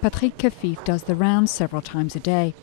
Patrick Kafif does the rounds several times a day.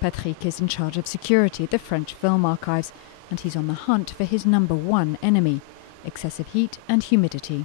Patrick is in charge of security at the French Film Archives, and he's on the hunt for his number one enemy excessive heat and humidity.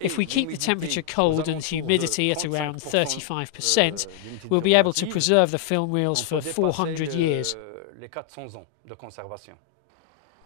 If we keep the temperature cold and humidity at around 35%, we'll be able to preserve the film reels for 400 years.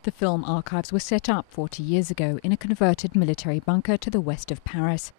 The film archives were set up 40 years ago in a converted military bunker to the west of Paris.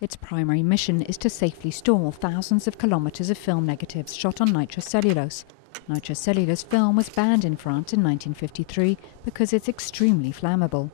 Its primary mission is to safely store thousands of kilometres of film negatives shot on nitrocellulose. Nitrocellulose film was banned in France in 1953 because it's extremely flammable.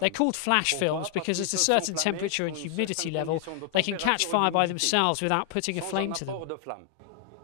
They're called flash films because at a certain temperature and humidity level, they can catch fire by themselves without putting a flame to them.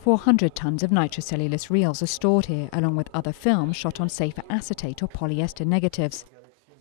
400 tons of nitrocellulose reels are stored here, along with other films shot on safer acetate or polyester negatives.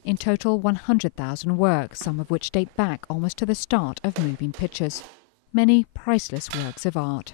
In total, 100,000 works, some of which date back almost to the start of moving pictures. Many priceless works of art.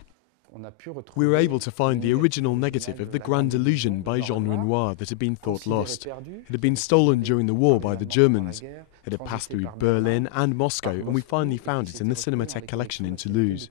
We were able to find the original negative of The Grand Illusion by Jean Renoir that had been thought lost. It had been stolen during the war by the Germans. It had passed through Berlin and Moscow, and we finally found it in the Cinematheque collection in Toulouse.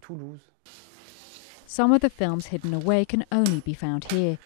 Some of the films hidden away can only be found here.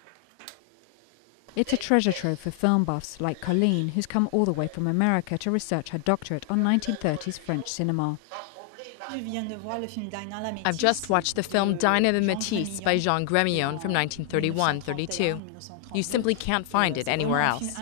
It's a treasure trove for film buffs like Colleen, who's come all the way from America to research her doctorate on 1930s French cinema. I've just watched the film Dinah the Métisse by Jean Grémillon from 1931-32. You simply can't find it anywhere else.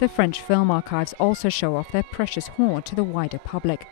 The French Film Archives also show off their precious hoard to the wider public.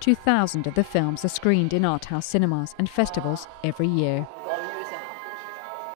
2,000 of the films are screened in art house cinemas and festivals every year.